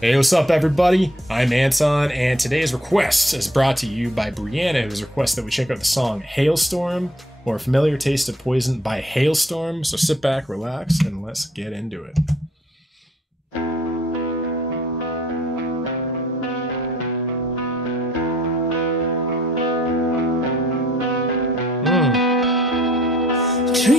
Hey, what's up, everybody? I'm Anton, and today's request is brought to you by Brianna, who's requested that we check out the song Halestorm or Familiar Taste of Poison by Halestorm. So sit back, relax, and let's get into it.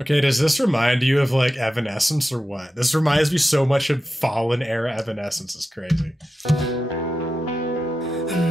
Okay, does this remind you of like Evanescence or what? This reminds me so much of Fallen era Evanescence. Is crazy.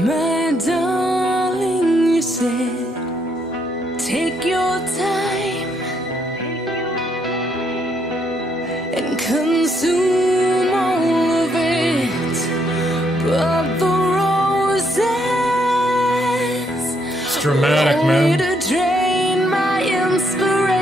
My darling, you said, take your time and consume all of it. But the roses, It's dramatic, man.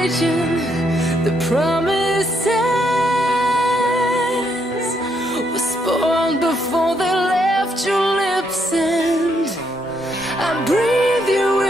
To drain my inspiration. The promises were spoiled before they left your lips, and I breathe you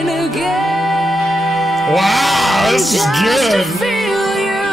in again. Wow, this is good. feel you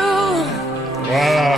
Wow.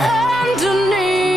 underneath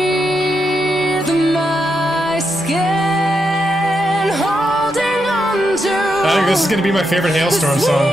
my skin, holding on to. I think this is gonna be my favorite Halestorm song.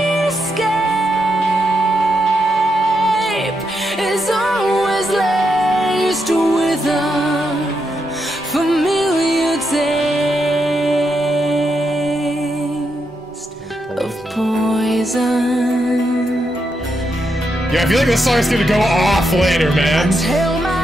I feel like this song's gonna go off later, man. Tell myself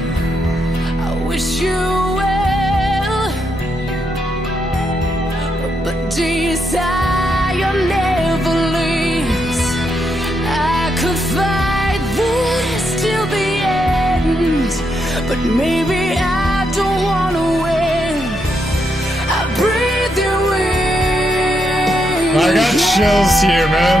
chills here, man.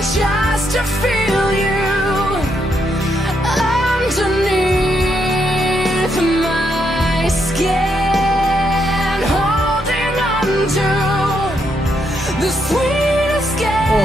Just to feel you underneath my skin, holding on to the escape.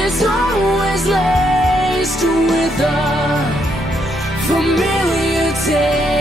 It's always laced with a familiar taste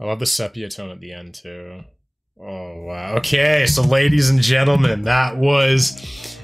I love the sepia tone at the end too. Oh wow. Okay, so ladies and gentlemen, that was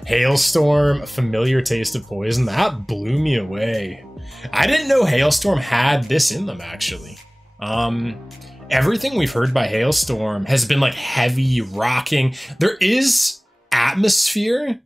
Halestorm, Familiar Taste of Poison. That blew me away. I didn't know Halestorm had this in them actually. Um everything we've heard by Halestorm has been like heavy rocking. There is atmosphere,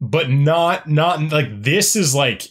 but not not like this is like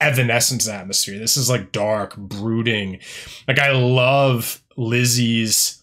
Evanescence atmosphere. This is like dark, brooding. Like I love Lizzie's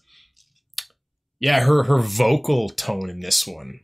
yeah, her her vocal tone in this one.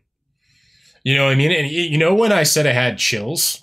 You know what I mean? And you know when I said I had chills?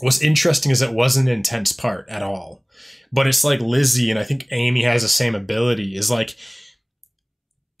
What's interesting is it wasn't an intense part at all. but it's like Lizzie, and I think Amy has the same ability. Is like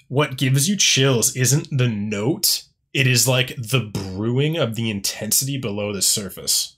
what gives you chills isn't the note; it is like the brewing of the intensity below the surface,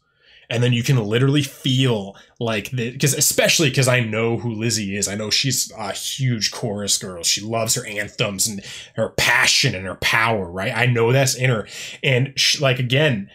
and then you can literally feel like because especially because I know who Lizzie is. I know she's a huge chorus girl. She loves her anthems and her passion and her power. Right? I know that's in her, and sh like again,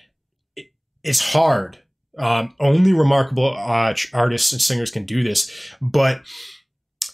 it, it's hard um, only remarkable uh, artists and singers can do this, but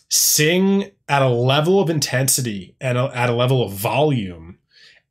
sing at a level of intensity and a, at a level of volume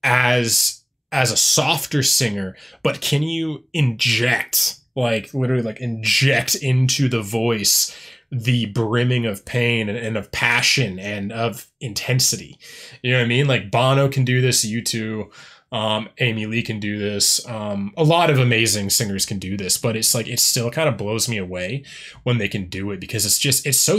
as as a softer singer, but can you inject like literally like inject into the voice the brimming of pain and, and of passion and of intensity. You know what I mean? Like Bono can do this, U2 um, Amy Lee can do this. Um, a lot of amazing singers can do this, but it's like it still kind of blows me away when they can do it because it's just it's so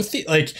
the- like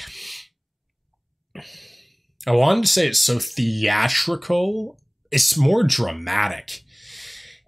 I wanted to say it's so theatrical. It's more dramatic.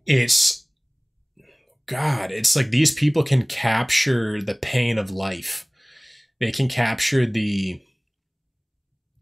It's God, it's like these people can capture the pain of life. They can capture the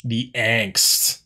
the angst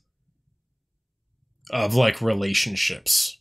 of like relationships.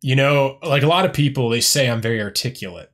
You know, like a lot of people, they say I'm very articulate.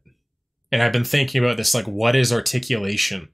And I've been thinking about this like, what is articulation?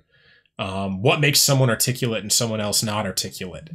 Um, what makes someone articulate and someone else not articulate?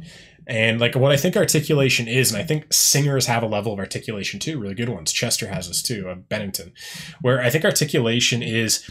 And like what I think articulation is, and I think singers have a level of articulation too, really good ones. Chester has this too, uh, Bennington, where I think articulation is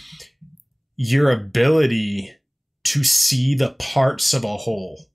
your ability to see the parts of a whole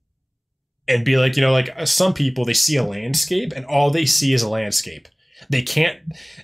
and be like, you know, like uh, some people they see a landscape and all they see is a landscape. They can't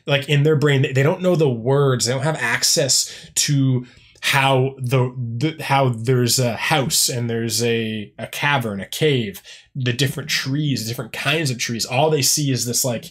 like in their brain they, don't know the words. They don't have access to how the, the how there's a house and there's a a cavern, a cave, the different trees, different kinds of trees. All they see is this like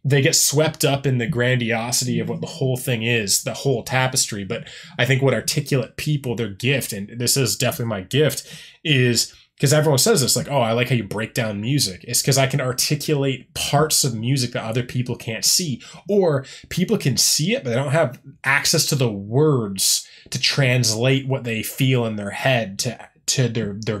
they get swept up in the grandiosity of what the whole thing is, the whole tapestry. But I think what articulate people, their gift, and this is definitely my gift, is because everyone says this like oh i like how you break down music it's because i can articulate parts of music that other people can't see or people can see it but they don't have access to the words to translate what they feel in their head to to their their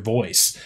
voice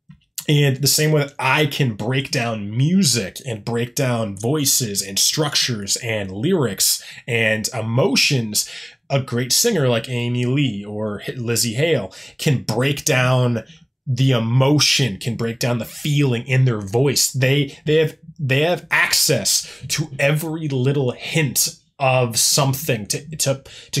and the same way that I can break down music and break down voices and structures and lyrics and emotions, a great singer like Amy Lee or Lizzie Hale can break down the emotion can break down the feeling in their voice. They they have they have access to every little hint of something to to to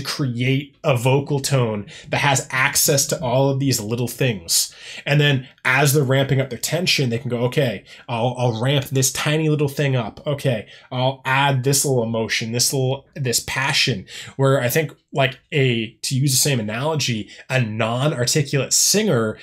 create a vocal tone that has access to all of these little things. And then as they're ramping up their tension they can go okay I'll I'll ramp this tiny little thing up. Okay I'll add this little emotion this little this passion. Where I think like a to use the same analogy a non-articulate singer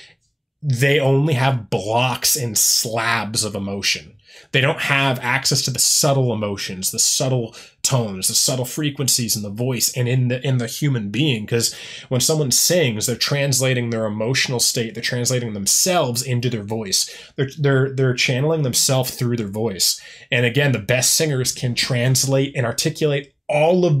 they only have blocks and slabs of emotion. They don't have access to the subtle emotions, the subtle tones, the subtle frequencies in the voice and in the in the human being. Because when someone sings, they're translating their emotional state, they're translating themselves into their voice. They're they're they're channeling themselves through their voice. And again, the best singers can translate and articulate all of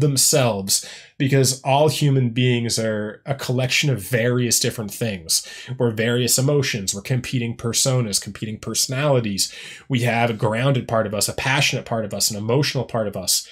themselves because all human beings are a collection of various different things. We're various emotions, we're competing personas, competing personalities. We have a grounded part of us, a passionate part of us, an emotional part of us.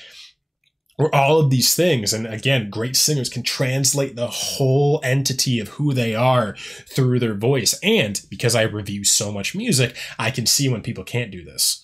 We're all of these things. And again, great singers can translate the whole entity of who they are through their voice. And because I review so much music, I can see when people can't do this.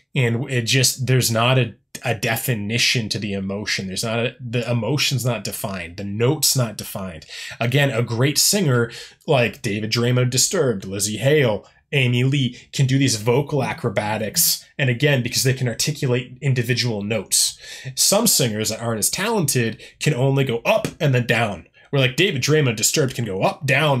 And it just, there's not a a definition to the emotion. There's not a, the emotion's not defined. The note's not defined. Again, a great singer like David Draiman of Disturbed, Lizzie Hale, Amy Lee can do these vocal acrobatics. And again, because they can articulate individual notes. Some singers that aren't as talented can only go up and then down. Where like David Draiman Disturbed can go up, down,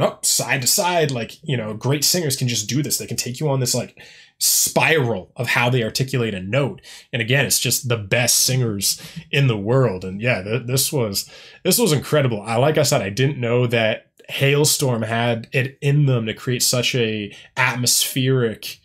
up, side to side. Like, you know, great singers can just do this. They can take you on this like spiral of how they articulate a note. And again, it's just the best singers in the world. And yeah, th- this was this was incredible. I like I said, I didn't know that Halestorm had it in them to create such a atmospheric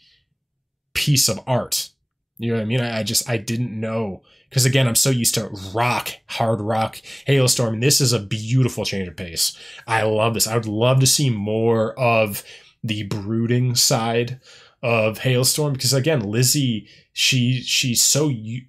piece of art. You know what I mean? I, I just I didn't know Because again, I'm so used to rock, hard rock, Halestorm, this is a beautiful change of pace. I love this. I would love to see more of the brooding side of Halestorm because again, Lizzie, she she's so u-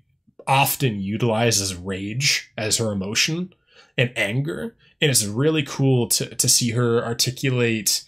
often utilizes rage as her emotion and anger, and it's really cool to to see her articulate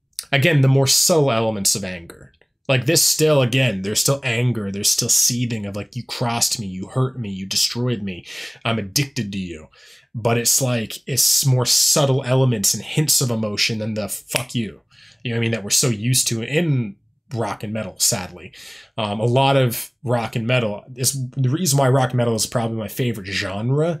again the more subtle elements of anger. Like this still again there's still anger there's still seething of like you crossed me you hurt me you destroyed me i'm addicted to you. But it's like it's more subtle elements and hints of emotion than the fuck you you know i mean that we're so used to in rock and metal sadly um, a lot of rock and metal is the reason why rock and metal is probably my favorite genre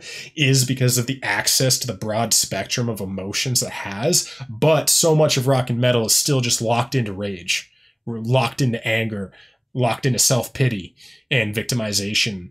is because of the access to the broad spectrum of emotions that has but so much of rock and metal is still just locked into rage we're locked into anger, locked into self pity and victimization.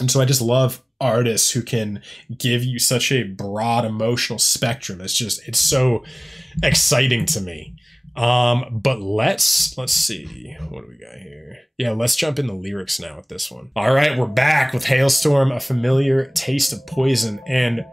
And so I just love artists who can give you such a broad emotional spectrum. It's just it's so exciting to me. Um, but let's let's see what do we got here. Yeah, let's jump in the lyrics now with this one. All right, we're back with Halestorm, a familiar taste of poison, and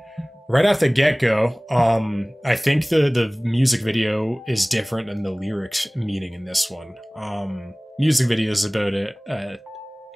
right off the get go, um, I think the the music video is different than the lyrics meaning in this one. Um, music video is about it, uh,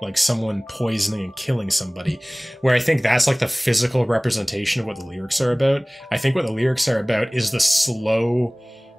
like someone poisoning and killing somebody, where I think that's like the physical representation of what the lyrics are about. I think what the lyrics are about is the slow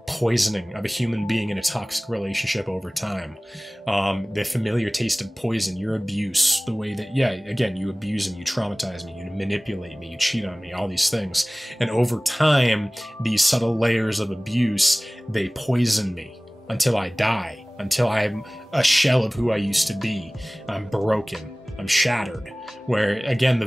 poisoning of a human being in a toxic relationship over time. Um, the familiar taste of poison, your abuse, the way that, yeah, again, you abuse me, you traumatize me, you manipulate me, you cheat on me, all these things. And over time, these subtle layers of abuse, they poison me until I die, until I'm a shell of who I used to be. I'm broken. I'm shattered. Where again, the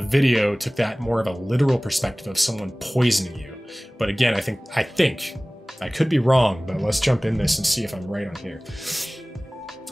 video took that more of a literal perspective of someone poisoning you. But again, I think I think I could be wrong, but let's jump in this and see if I'm right on here.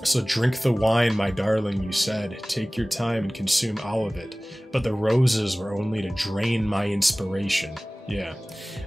So drink the wine, my darling, you said. Take your time and consume all of it. But the roses were only to drain my inspiration. Yeah.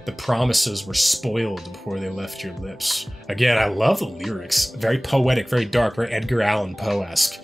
The promises were spoiled before they left your lips. Again, I love the lyrics. Very poetic, very dark, very Edgar Allan Poe-esque.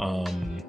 Um,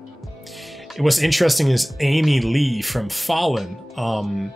what's interesting is Amy Lee from Fallen. Um,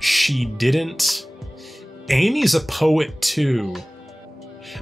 she didn't Amy's a poet too.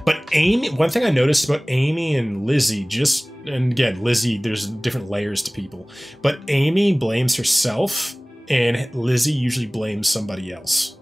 But Amy, one thing I noticed about Amy and Lizzie, just, and again, Lizzie, there's different layers to people, but Amy blames herself, and Lizzie usually blames somebody else.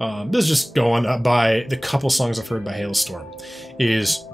Um, this is just going up by the couple songs I've heard by Halestorm. Is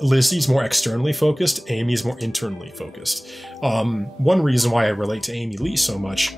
Lizzie's more externally focused, Amy's more internally focused. Um, one reason why I relate to Amy Lee so much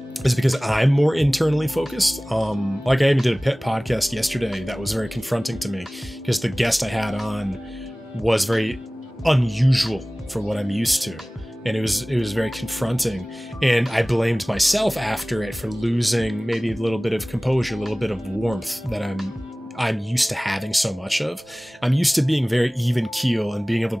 is because I'm more internally focused. Um, like I even did a pit podcast yesterday that was very confronting to me because the guest I had on was very unusual for what I'm used to. And it was it was very confronting. And I blamed myself after it for losing maybe a little bit of composure, a little bit of warmth that I'm I'm used to having so much of. I'm used to being very even keel and being able to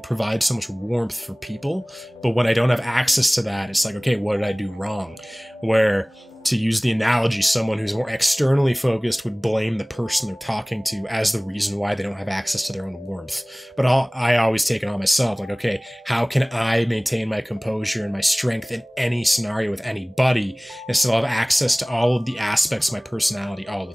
provide so much warmth for people. But when I don't have access to that, it's like, okay, what did I do wrong? Where to use the analogy, someone who's more externally focused would blame the person they're talking to as the reason why they don't have access to their own warmth. But I'll, I always take it on myself, like, okay, how can I maintain my composure and my strength in any scenario with anybody and still have access to all of the aspects of my personality all the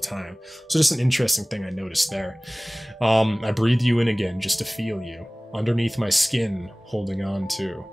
time? So just an interesting thing I noticed there. Um, I breathe you in again just to feel you underneath my skin, holding on to.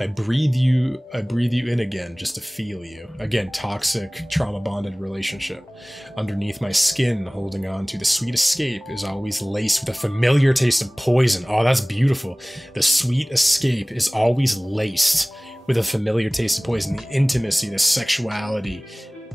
I breathe you I breathe you in again just to feel you. Again, toxic, trauma bonded relationship. Underneath my skin, holding on to the sweet escape is always laced with a familiar taste of poison. Oh, that's beautiful. The sweet escape is always laced with a familiar taste of poison. The intimacy, the sexuality,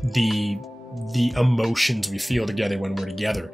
the the emotions we feel together when we're together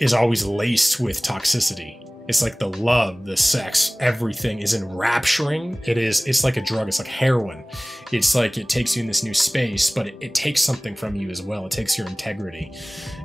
is always laced with toxicity it's like the love, the sex, everything is enrapturing. It is, it's like a drug. It's like heroin. It's like it takes you in this new space, but it, it takes something from you as well. It takes your integrity.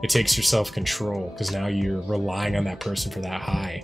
It takes your self control because now you're relying on that person for that high.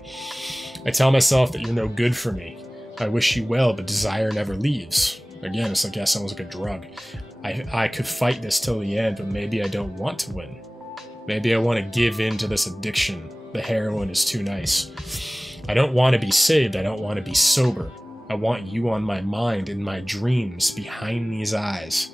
I tell myself that you're no good for me. I wish you well, but desire never leaves. Again, it's like, yeah, sounds like a drug. I, I could fight this till the end, but maybe I don't want to win. Maybe I want to give in to this addiction the heroin is too nice. I don't want to be saved. I don't want to be sober. I want you on my mind, in my dreams, behind these eyes.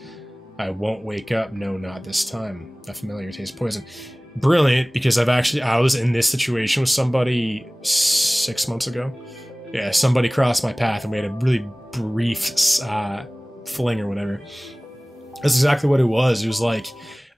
I won't wake up, no, not this time. A familiar taste poison. Brilliant, because I've actually, I was in this situation with somebody six months ago. Yeah, somebody crossed my path and we had a really brief uh, fling or whatever. That's exactly what it was. It was like,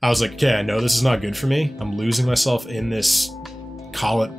I was like, okay, I know this is not good for me. I'm losing myself in this, call it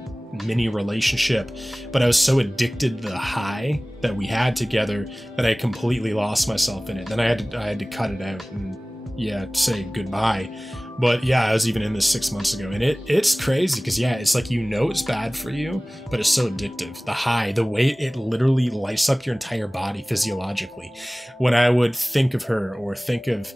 mini relationship, but I was so addicted to the high that we had together that I completely lost myself in it. Then I had to I had to cut it out and yeah, say goodbye. But yeah, I was even in this six months ago, and it it's crazy because yeah, it's like you know it's bad for you, but it's so addictive. The high, the way it literally lights up your entire body physiologically. When I would think of her or think of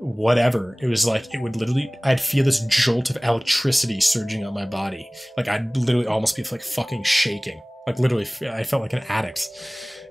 whatever. It was like it would literally I'd feel this jolt of electricity surging up my body. Like I'd literally almost be like fucking shaking. Like literally I felt like an addict.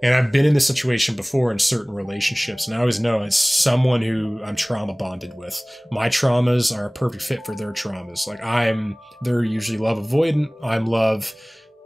And I've been in this situation before in certain relationships, and I always know it's someone who I'm trauma bonded with. My traumas are a perfect fit for their traumas. Like I'm, they're usually love avoidant. I'm love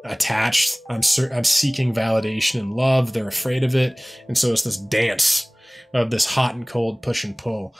attached. I'm I'm seeking validation and love. They're afraid of it, and so it's this dance of this hot and cold push and pull.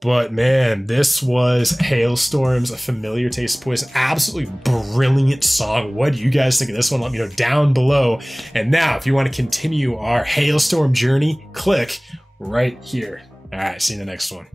But man, this was Halestorm's, a familiar taste of poison. Absolutely brilliant song. What do you guys think of this one? Let me know down below. And now, if you want to continue our Halestorm journey, click right here. All right, see you in the next one.